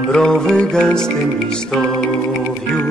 Dąbrowy gęstym listowiu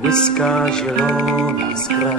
błyska zielona skra.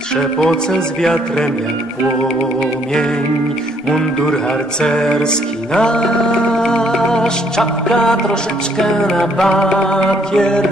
Trzepoce z wiatrem jak płomień, mundur harcerski nasz, czapka troszeczkę na bakier,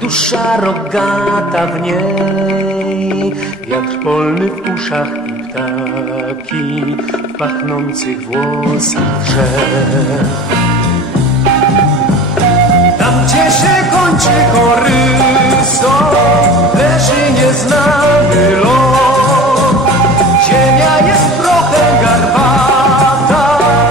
dusza rogata w niej, wiatr polny w uszach i ptaki w pachnących włosach drzew.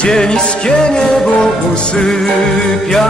Gdzie niskie niebo usypia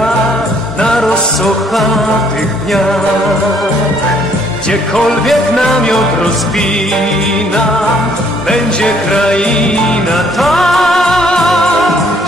na rozsochatych dniach. Gdziekolwiek namiot rozpina, będzie kraina ta.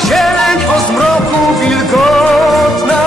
Zieleń o zmroku wilgotna,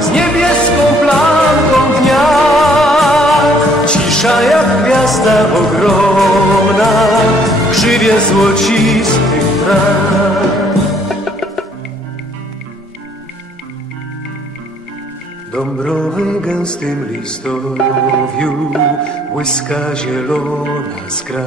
z niebieską plamką dnia. Cisza jak gwiazda ogromna, krzywie złocistych traw. Dąbrowy gęstym listowiu błyska zielona skra.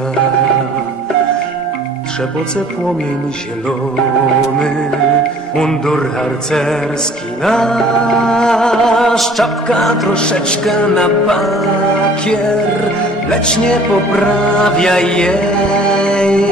Trzepoce płomień zielony, mundur harcerski nasz. Czapka troszeczkę na bakier, lecz nie poprawia jej.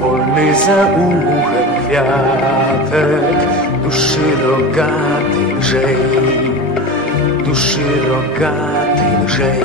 Wolny za uchem kwiatek, duszy rogaty grzej duszy rogaty lżej,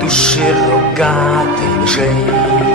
duszy rogaty lżej.